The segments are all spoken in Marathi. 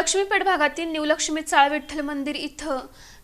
लक्ष्मीपेठ भागातील न्यू लक्ष्मी चाळ विठ्ठल मंदिर इथं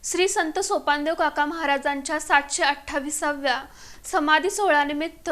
श्री संत सोपानदेव काका महाराजांच्या सातशे अठ्ठावीसाव्या समाधी सोहळ्यानिमित्त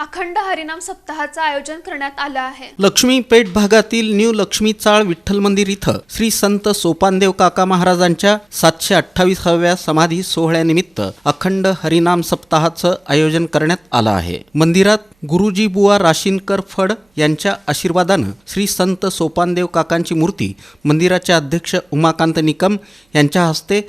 अखंड हरिनाम सप्ताहाचं आयोजन करण्यात आलं आहे. लक्ष्मीपेठ भागातील न्यू लक्ष्मी चाळ विठ्ठल मंदिर इथं श्री संत सोपानदेव काका महाराजांच्या सातशे अठ्ठावीसाव्या समाधी सोहळ्यानिमित्त अखंड हरिनाम सप्ताहाचं आयोजन करण्यात आलं आहे. मंदिरात गुरुजी बुवा राशीनकर फड यांच्या आशीर्वादानं श्री संत सोपानदेव काकांची मूर्ती मंदिराचे अध्यक्ष उमाकांत निकम यांच्या हस्ते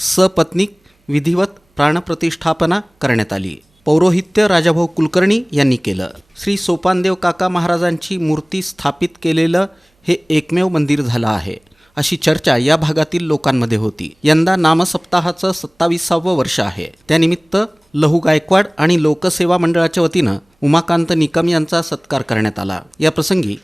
सपत्नीक विधिवत प्राणप्रतिष्ठापना करण्यात आली. पौरोहित्य राजाभाऊ कुलकर्णी यांनी केलं. श्री सोपानदेव काका महाराजांची मूर्ती स्थापित केलेलं हे एकमेव मंदिर झालं आहे. अशी चर्चा या भागातील लोकांमध्ये होती. यंदा नामसप्ताहाचं सत्तावीसावं वर्ष आहे. त्यानिमित्त लहू गायकवाड आणि लोकसेवा मंडळाच्या वतीनं उमाकांत निकम यांचा सत्कार करण्यात आला. या प्रसंगी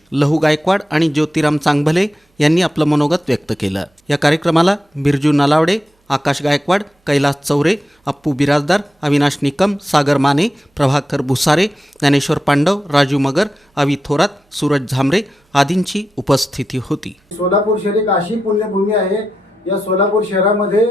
लहू गायकवाड आणि ज्योतिराम चांगभले यांनी आपलं मनोगत व्यक्त केलं. या कार्यक्रमाला बिरजू नालावडे आकाश गायकवाड कैलास चौरे अप्पू बिराजदार अविनाश निकम सागर माने प्रभाकर भुसारे ज्ञानेश्वर पांडव राजू मगर अवी थोरात सूरज झामरे आदींची उपस्थिती होती. सोलापूर शहर एक अशी पुण्यभूमी आहे. या सोलापूर शहरामध्ये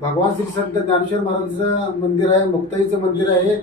भगवान श्री संत ज्ञानेश्वर महाराजांचं मंदिर आहे मुक्ताईचं मंदिर आहे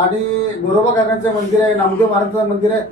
आणि गोरोबा काकांचं मंदिर आहे नामदेव महाराजांचं मंदिर आहे.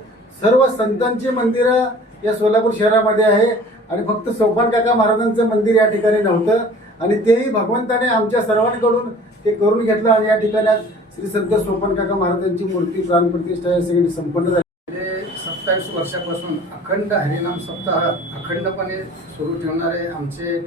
सर्व संतांची मंदिरं या सोलापूर शहरामध्ये आहे. आणि फक्त सोपान काका महाराजांचं मंदिर या ठिकाणी नव्हतं. आणि तेही भगवंताने आमच्या सर्वांकडून ते करून घेतलं आणि या ठिकाणी श्री संत सोपान काका महाराजांची मूर्ती प्राणप्रतिष्ठा या सगळी संपन्न झाली. गेले सत्तावीस वर्षापासून अखंड हरिनाम सप्ताह अखंडपणे सुरू ठेवणारे आमचे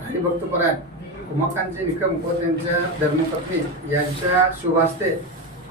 हरिभक्तपरायण उमाकांतजी निकम व त्यांच्या धर्मपत्नी यांच्या शुभास्ते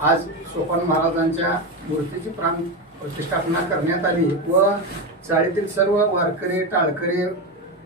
आज सोपान महाराजांच्या मूर्तीची प्राण प्रतिष्ठापना करण्यात आली व चाळीतील सर्व वारकरी टाळकरी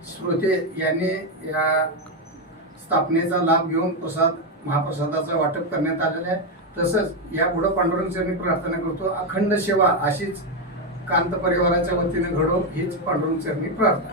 श्रोते यांनी या स्थापनेचा लाभ घेऊन प्रसाद महाप्रसादाचं वाटप करण्यात आलेलं आहे. तसंच यापुढं पांडुरंग चरणी प्रार्थना करतो. अखंड सेवा अशीच कांत परिवाराच्या वतीनं घडो हीच पांडुरंग चरणी प्रार्थना.